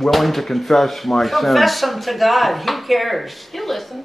willing to confess my Confess sins. them to God, He cares. You listen.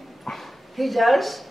He does?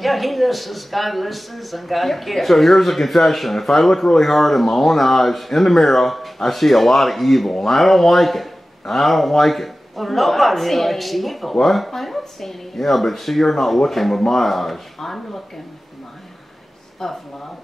Yeah, He listens, God listens, and God Yep. cares. So here's a confession. If I look really hard in my own eyes, in the mirror, I see a lot of evil, and I don't like it. I don't like it. Well, I don't nobody see any likes evil. evil. What? I don't see any. Yeah, but see, you're not looking with my eyes. I'm looking with my eyes of love.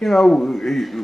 You know,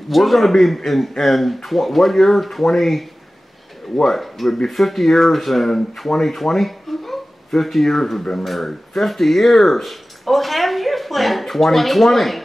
we're gonna be in, in tw- what year? Twenty, what? It would be fifty years in twenty twenty? Mm-hmm. Fifty years we've been married. Fifty years! Oh, have you, when? Twenty twenty.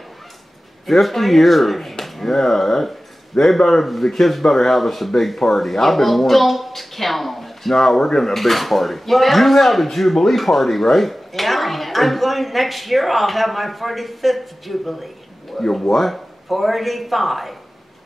Fifty years. Yeah, that, they better, the kids better have us a big party. I've been Well, warned. don't count on it. No, we're getting a big party. You Well, You have a Jubilee party, right? Yeah, I'm going, next year I'll have my forty-fifth Jubilee. Your what? Forty-five.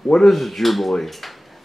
What is a Jubilee?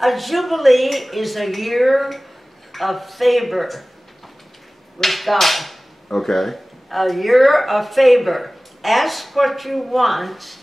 A Jubilee is a year of favor with God. Okay. A year of favor. Ask what you want,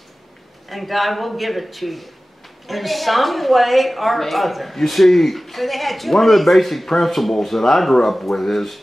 and God will give it to you. In some way or Maybe. other. You see, So one of the basic principles that I grew up with is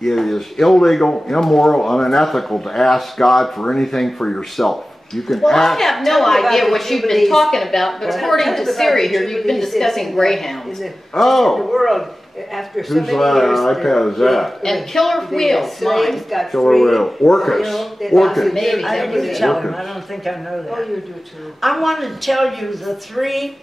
it is illegal, immoral, and unethical to ask God for anything for yourself. You can Well, I ask. have Tell no me about idea the what you've been jubilees. talking about, but Tell according us to about Siri the here, you've been jubilees in- discussing in greyhounds. the- Oh. The world, after so Whose, many uh, years. iPad is that? And killer the whales, mine. Killer free, whale. Orcas. you know, they Orcas. lost their Maybe. I liberty. didn't tell him, Workers. I don't think I know Oh, that. you do too. I want to tell you the three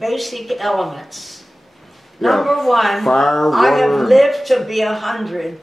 basic elements. Yeah. Number one, Fire, I have water. lived to be a hundred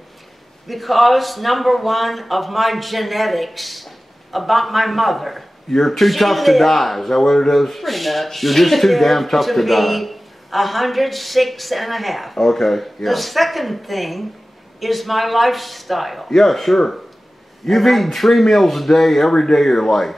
because number one of my genetics about my mother. You're too She tough to lived- die. Is that what it is? Pretty much. You're just too damn tough to die. be a hundred six and a half. Okay. Yeah. The second thing is my lifestyle. Yeah. Sure. You've And I- eaten three meals a day every day of your life.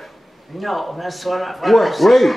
No, that's what I. what I Wait. said. Wait.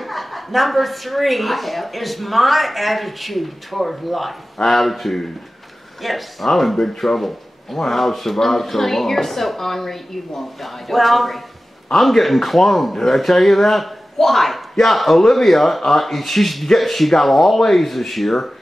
Number three I have. is my attitude toward life. Attitude. Yes. I'm in big trouble. I wonder how I've survived so um, Honey, long. you're so ornery, you won't die, don't Well- worry. I'm getting cloned. Did I tell you that? Why? Yeah, Olivia, uh, she's get, she got all A's this year.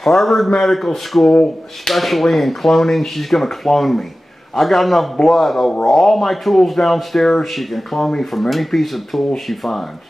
Harvard Medical School, especially in cloning, she's gonna clone me. I got enough blood over all my tools downstairs. She can clone me from any piece of tool she finds.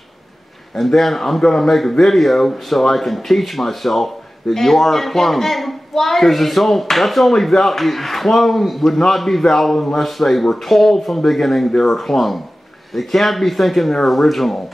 And then I'm gonna make a video so I can teach myself that you are and- a clone. And, and Because it's you, on, that's only val, clone would not be valid unless they were told from the beginning they're a clone. They can't be thinking they're original.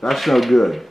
That's no good,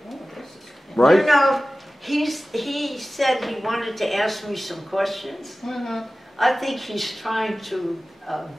right? You know, he's, he said he wanted to ask me some questions. Mhm. I think he's trying to, um,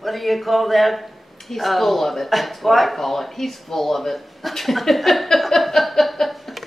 what do you call that? he's Um, full of it, that's what I what? call it. He's full of it.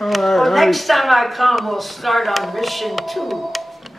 All right, Well, all right. next time I come, we'll start on mission two.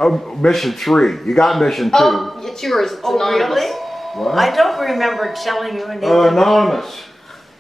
Oh, mission three. You got mission two. Oh, it's yours, it's Oh, anonymous. really? What? I don't remember telling you anything. Uh, anonymous.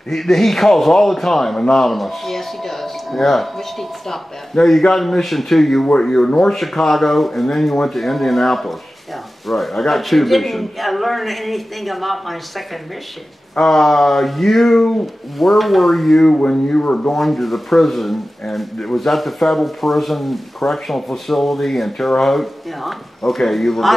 He, he calls all the time, anonymous. Yes, he does. Yeah. Wish he'd stop that. No, you got a mission too. You were you were North Chicago, and then you went to Indianapolis. Yeah. Right. I got two you missions. didn't uh, learn anything about my second mission. Uh, you, where were you when you were going to the prison? And was that the federal prison correctional facility in Terre Haute? Yeah. Okay, you were. I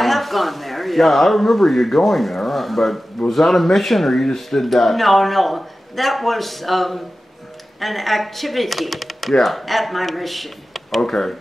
have gone there, Yeah, yeah. I remember you going there, but was that a mission or you just did that? No, no, that was, um, an activity Yeah. at my mission. Okay.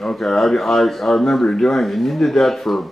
Okay. I, I, I remember you doing it, and you did that for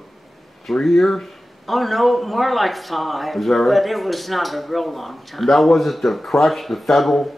three years. Oh, no, more like five. Is that right? But it was not a real long And time. that was at the crutch, the federal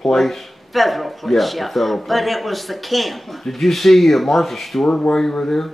place. Federal Yeah, place, the yeah. federal But it was the camp. Did you see uh, Martha Stewart while you were there?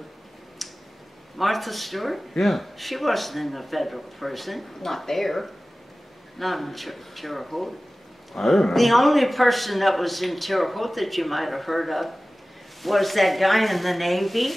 Martha Stewart, Yeah. she wasn't in the federal prison, Not there. not in Ter- Terre Haute. I don't know. The only person that was in Terre Haute that you might have heard of was that guy in the Navy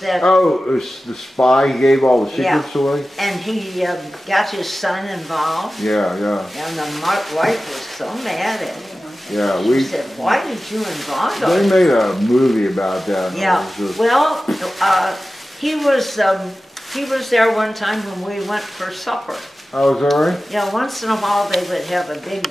that, Oh, it was the spy. Gave all the Yeah. secrets away. and he um, got his son involved. Yeah, yeah, And the mo- wife was so mad at him. yeah. She We said, why did you involve they us? made a movie about that. and it Yeah, was just- well, uh, he was, um, he was there one time when we went for supper. Oh, is that right? Yeah, once in a while they would have a big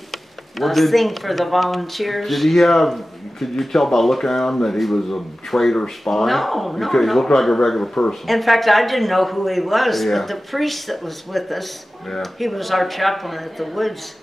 Well, a did- thing for the volunteers. Did he have, could you tell by looking at him that he was a traitor spy? No, no, Because he no. looked like a regular person. In fact, I didn't know who he was, Yeah. but the priest that was with us, Yeah. he was our chaplain at the woods.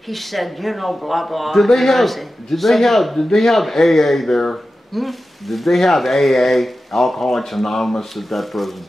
He said, you know, blah, blah. Did they and I have, said- did so- they have, did they have AA there? Hmm? Did they have AA, Alcoholics Anonymous at that prison?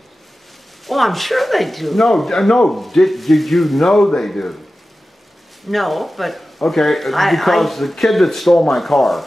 Oh, I'm sure they do. No, uh, no, did, did you know they did? No, but Okay, uh, I- because the kid that stole my car,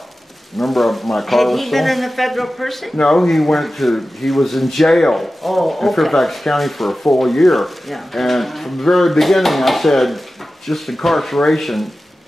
remember my car had was he been stolen? in the federal prison? No, he went to, he was in jail Oh, in okay. Fairfax County for a full year. Yeah. And from the very beginning, I said, just incarceration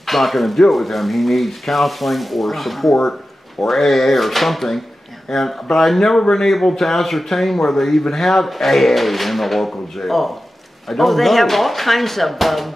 is not gonna do it with him. He needs counseling or Uh-huh. support or AA or something. And, but I've never been able to ascertain whether they even have AA in the local jail. Oh, I don't know. Oh, they have all kinds of, um,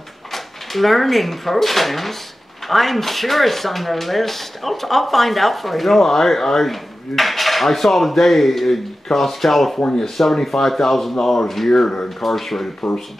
learning programs. I'm sure it's on their list. I'll, I'll find out for you. No, I, I, I saw today it costs California seventy-five thousand dollars a year to incarcerate a person.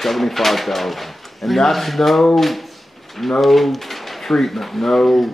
Seventy-five thousand. And that's no, no treatment, no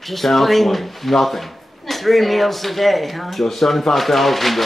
Just plain counseling, nothing. three meals a day, huh? Just seventy-five thousand to,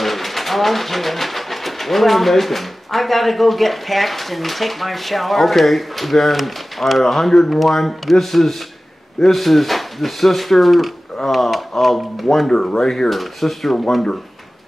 Oh dear. what are Well- you making? I gotta go get packed and take my shower. Okay, then, I at hundred and one, this is, this is the Sister, uh, of Wonder, right here, Sister of Wonder,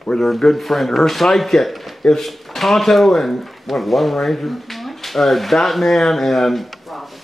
with her good friend, her sidekick. It's Tonto and, what, Lone Ranger? Uh, Batman and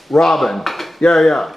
Robin. Robin. Yeah, yeah.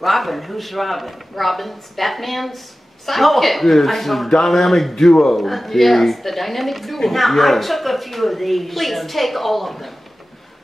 Robin, who's Robin? Robin's Batman's. Sidekick. I It's a dynamic duo. The- Yes, the dynamic duo. Now, I Yes. took a few of these. Please uh, take all of them.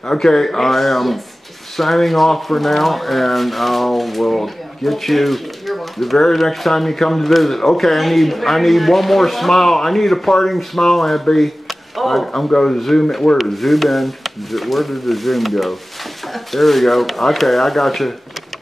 Okay, I am Yes, just- signing off for now and I will get you You're welcome. the very next time you come to visit. Okay, I Thank need, you very I need much. one more You're welcome. smile. I need a parting smile, Abby. I- Oh, I'm going to zoom in, where, did zoom in, Z- where did the zoom go? There we go, okay, I got you.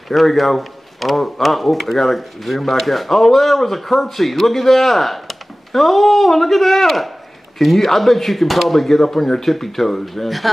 There we go. Oh, uh, oh, I gotta zoom back out. Oh, there was a curtsy, look at that. Oh, look at that. Can you, I bet you can probably get up on your tippy toes, man.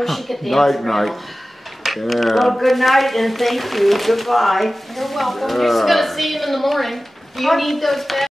Oh, she could dance Night, around. night. well, good night and thank you. Goodbye. You're welcome. You're just gonna see him in the morning. Do you need those back?